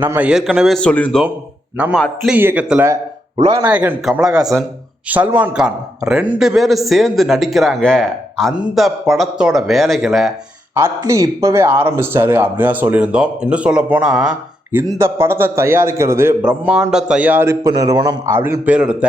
நம்ம ஏற்கனவே சொல்லியிருந்தோம் நம்ம அட்லி இயக்கத்தில் உலகநாயகன் கமலஹாசன் சல்மான் கான் ரெண்டு பேரும் சேர்ந்து நடிக்கிறாங்க. அந்த படத்தோட வேலைகளை அட்லி இப்போவே ஆரம்பிச்சிட்டாரு அப்படின்னு தான் சொல்லியிருந்தோம். இன்னும் சொல்ல போனால் இந்த படத்தை தயாரிக்கிறது பிரம்மாண்ட தயாரிப்பு நிறுவனம் அப்படின்னு பேர் எடுத்த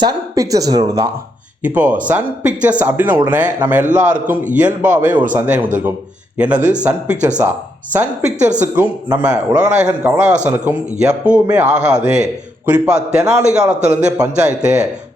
சன் பிக்சர்ஸ் நிறுவனம் தான். இப்போது சன் பிக்சர்ஸ் அப்படின்ன உடனே நம்ம எல்லாருக்கும் இயல்பாகவே ஒரு சந்தேகம் வந்திருக்கும். என்னது? சன் பிக்சர்ஸா சன் பிக்சர்ஸுக்கும் நம்ம உலகநாயகன் கமலஹாசனுக்கும் எப்பவுமே ஆகாதே. குறிப்பாக தெனாலி காலத்திலேருந்தே பஞ்சாயத்து.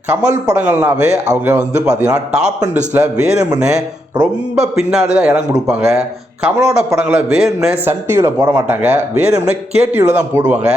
கமல் படங்கள்னாவே அவங்க வந்து பார்த்திங்கன்னா டாப் டென் லிஸ்ட்டில் வேணும்னு ரொம்ப பின்னாடி தான் இடம் கொடுப்பாங்க. கமலோட படங்களை வேணும்னே சன் டிவியில் போட மாட்டாங்க. வேணும்னே கேடிவியில் தான் போடுவாங்க.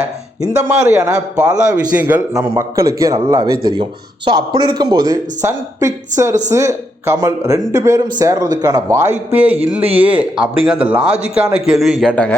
இந்த மாதிரியான பல விஷயங்கள் நம்ம மக்களுக்கே நல்லாவே தெரியும். ஸோ அப்படி இருக்கும்போது சன் பிக்சர்ஸு கமல் ரெண்டு பேரும் சேர்றதுக்கான வாய்ப்பே இல்லையே அப்படிங்கிற அந்த லாஜிக்கான கேள்வியும் கேட்டாங்க.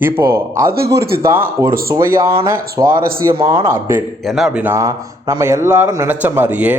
இப்போ அது குறித்து தான் ஒரு சுவையான சுவாரஸ்யமான அப்டேட் என்ன அப்படின்னா நம்ம எல்லாரும் நினச்ச மாதிரியே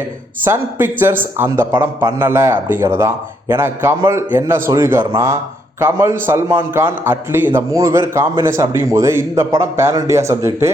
சன் பிக்சர்ஸ் அந்த படம் பண்ணலை அப்படிங்கிறது தான் ஏன்னா கமல் என்ன சொல்லியிருக்காருன்னா கமல் சல்மான் கான் அட்லி இந்த மூணு பேர் காம்பினேஷன் அப்படிங்கும்போது இந்த படம் பேன் இண்டியா சப்ஜெக்ட்டு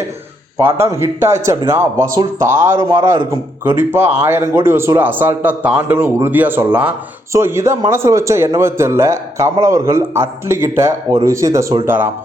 படம் ஹிட் ஆச்சு அப்படின்னா வசூல் தாறுமாறாக இருக்கும். குறிப்பாக ஆயிரம் கோடி வசூலை அசால்ட்டாக தாண்டுன்னு உறுதியாக சொல்லலாம். ஸோ இதை மனசில் வச்ச என்னவோ தெரில கமல் அவர்கள் அட்லி கிட்ட ஒரு விஷயத்த சொல்லிட்டாராம்.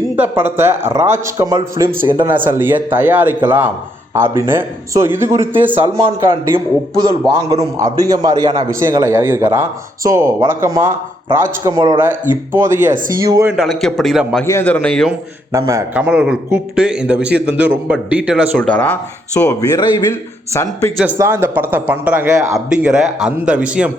இந்த படத்தை ராஜ் கமல் ஃபிலிம்ஸ் இன்டர்நேஷனல்லையே தயாரிக்கலாம் அப்படின்னு. ஸோ இது குறித்து சல்மான் கான்ட்டையும் ஒப்புதல் வாங்கணும் அப்படிங்கிற மாதிரியான விஷயங்களை இறங்கியிருக்கிறான். ஸோ வழக்கமாக ராஜ்கமலோட இப்போதைய சிஇஓ என்று அழைக்கப்படுகிற மகேந்திரனையும் நம்ம கமல் அவர்கள் கூப்பிட்டு இந்த விஷயத்தை வந்து ரொம்ப டீட்டெயிலாக சொல்லிட்டாராம். ஸோ விரைவில் சன் பிக்சர்ஸ் தான் இந்த படத்தை பண்ணுறாங்க அப்படிங்கிற அந்த விஷயம்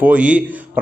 போய்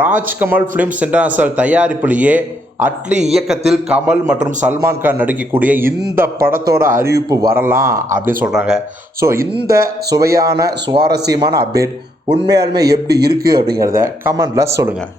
ராஜ்கமல் ஃபிலிம்ஸ் இன்டர்நேஷனல் தயாரிப்புலேயே அட்லி இயக்கத்தில் கமல் மற்றும் சல்மான் கான் நடிக்கக்கூடிய இந்த படத்தோட அறிவிப்பு வரலாம் அப்படின்னு சொல்கிறாங்க ஸோ இந்த சுவையான சுவாரஸ்யமான அப்டேட் உண்மையாலுமே எப்படி இருக்குது அப்படிங்கிறத கமெண்டில் சொல்லுங்கள்